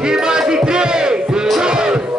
Rimas em 3, 2,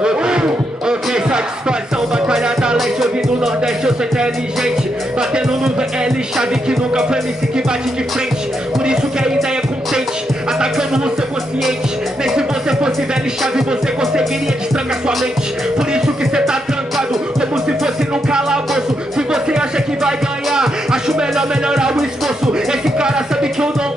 1 Ok, satisfação, batalhada leste Ouvindo nordeste, eu sou inteligente. Batendo no VL, chave que nunca foi MC que bate de frente. Por isso que a ideia é contente Atacando o seu consciente. Nem se você fosse velho chave Você conseguiria destrancar sua mente. Por isso que cê tá trancado Como se fosse num calabouço. Se você acha que vai ganhar Acho melhor melhorar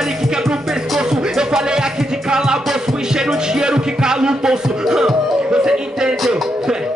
Freestyle que quebra o pescoço Eu falei aqui de calabouço Enchendo o dinheiro que cala o bolso Hum, Você entendeu? Fé.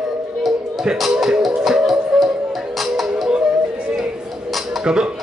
Acabou?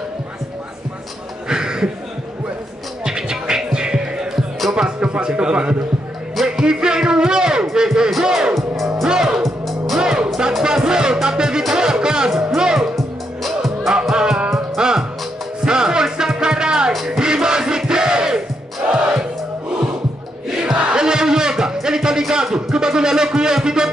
Então passa, então passa, então passa. E vem no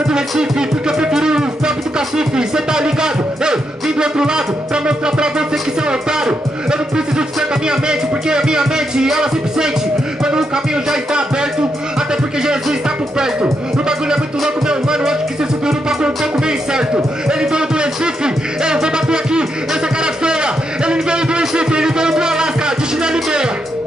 é do Recife Porque eu prefiro o funk do cacife. Cê tá ligado? Eu vim do outro lado Pra mostrar pra você que cê é um otário. Eu não preciso de ser com a minha mente Porque a minha mente, ela sempre sente. Quando o caminho já está aberto Até porque Jesus está por perto. O bagulho é muito louco, meu mano Acho que cê subiu no papo um pouco meio certo. Ele veio do Recife Eu vou bater aqui, essa cara feia. Ele veio do Recife, ele veio do Alasca De chinelo e meia.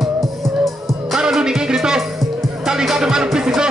Caralho, ninguém gritou? Tá ligado, mas não precisou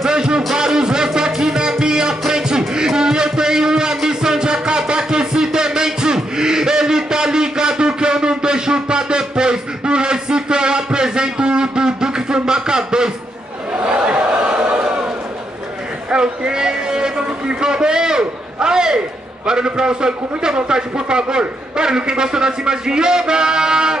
Pra o com muita vontade, por favor. Barulho quem gostou das rimas de yoga.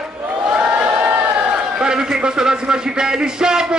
Barulho quem gostou das rimas de velho chavo.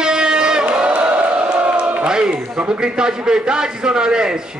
Aí, vamos gritar de verdade, Zona Leste.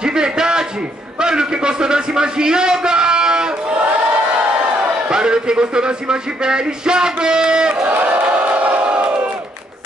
De verdade. Barulho quem gostou das rimas de yoga. Barulho quem gostou das rimas de velho chavo.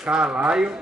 Caralho.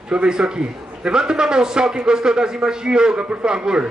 Deixa eu ver isso aqui. Levanta uma mão só quem gostou das rimas de yoga, por favor.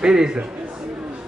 Beleza.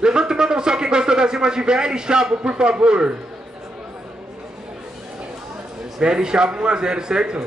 Levanta uma mão só quem gostou das rimas de VL Chavo, por favor. VL Chavo 1x0, certo?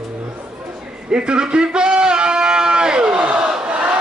E tudo que vai!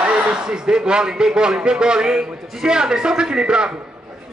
Aí, MCs, degolem, degolem, degolem, hein? DJ Anderson, solta aquele bravo.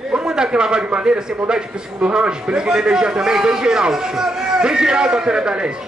Vamos mandar aquela vibe maneira, sem maldade pro segundo round, pra ele energia também. Vem geral, tio. Vem geral, Batalha da Leste.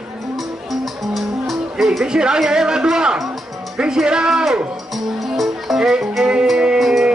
Ei, vem geral, e aí, A? Vem geral! Ei, ei!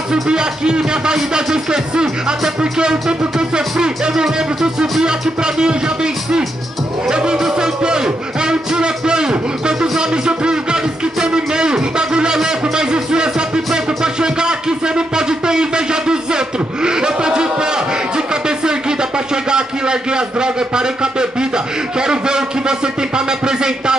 Pra subir aqui, minha vaidade eu esqueci. Até porque o tempo que eu sofri Eu não lembro se eu subi aqui pra mim eu já venci. Eu vim do sorteio, é um tiroteio. Quantos homens outros lugares que tem no meio Bagulho é louco, mas isso é só pipoco. Pra chegar aqui cê não pode ter inveja dos outros. Eu tô de pé, de cabeça erguida. Pra chegar aqui larguei as drogas, parei com a bebida. Quero ver o que você tem pra me apresentar.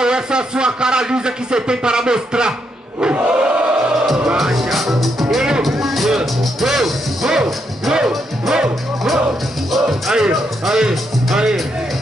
Ou essa é sua cara lisa que você tem para mostrar Aí, aí, aí.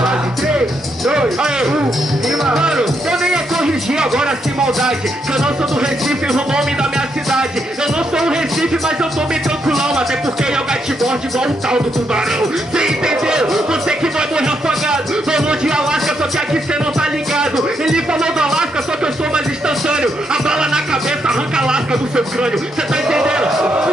Quase três, dois, Aê. um, rima. Mano, eu nem ia corrigir agora sem maldade Que eu não sou do Recife, o nome da minha cidade Eu não sou um Recife, mas eu tô bem tranquilão Até porque eu gateboard igual o tal do tubarão Cê entendeu? Você que vai morrer afogado Falou de Alasca, só que aqui cê não tá ligado Ele falou do Alasca, só que eu sou mais instantâneo A bala na cabeça arranca a lasca do seu crânio Cê tá entendendo? Por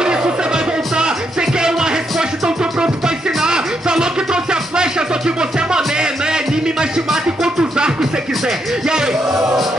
isso Falou que você é mané Não é anime, mas te mato e quantos arcos você quiser. E aí,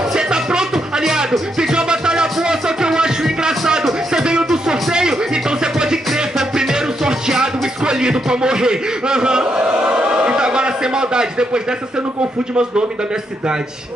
você tá pronto, aliado? Pediu uma batalha boa, só que eu acho engraçado. Você veio do sorteio, então você pode crer, foi o primeiro sorteado escolhido pra morrer. Aham. Então agora sem maldade, depois dessa você não confunde meus nomes da minha cidade.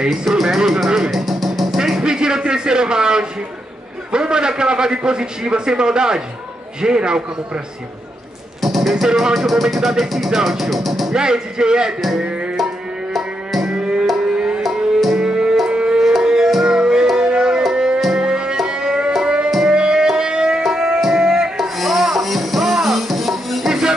É isso mesmo, dona. Vocês pediram o terceiro round. Vamos mandar aquela vibe positiva, sem maldade? Geral mão pra cima. Terceiro round é o momento da decisão, tio. E aí, DJ Eder?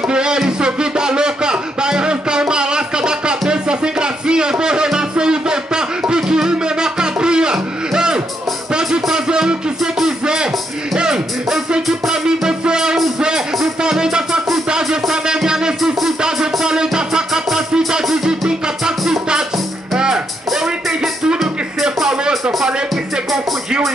VL, sou vida louca. Vai arrancar uma lasca da cabeça sem gracinha. Vou renascer e voltar, pique o menor cabrinha. Ei, pode fazer o que você quiser. Ei, eu sei que pra mim você é um Zé. Não falei da sua cidade, essa não é minha necessidade. Eu falei da sua capacidade de ter capacidade. É, eu entendi tudo que você falou, só falei que você confundiu e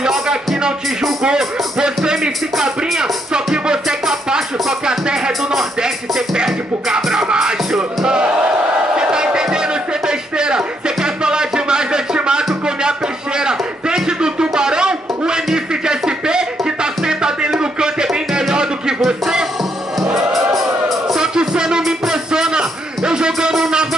Yoga aqui não te julgou. Você me se cabrinha, só que você é capacho, só que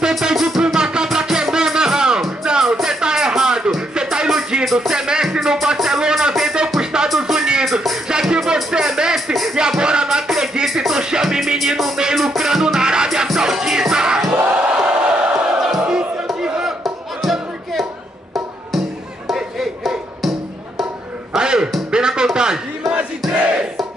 cê pede pra uma cabra que é mona Não, não, você tá errado, você tá iludido. É Messi no Barcelona, vendeu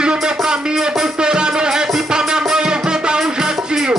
Trilho meu caminho Eu vou estourar no rap pra minha mãe Eu vou dar um jatinho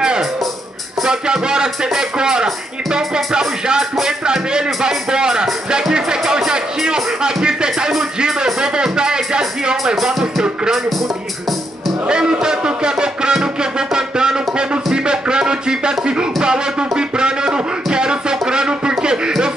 É, só que agora você decora. Então comprar o jato, entra nele e vai embora. Já que você quer o jatinho, aqui você tá iludido. Eu vou voltar é de avião, levando seu crânio comigo. Ele tanto quer meu crânio que eu vou cantando Como se meu crânio tivesse falando vibrando Eu não quero seu crânio porque eu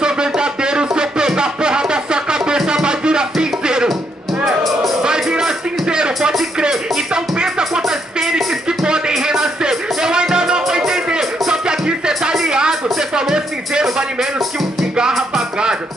falou cinzeiro, vale menos que um cigarro apagado.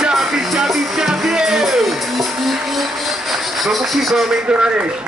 Chave, chave, chave Vamos que vamos, hein, dona Neste?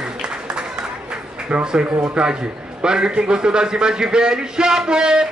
Pronto, aí com vontade. Barulho quem gostou das rimas de VL, chamou!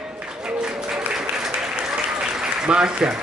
Márcia.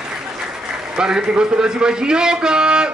Barulho quem gostou das rimas de Yoga!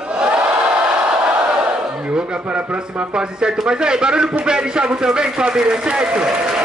Yoga para a próxima fase, certo? Mas aí, barulho pro VL Chavo também, família, certo?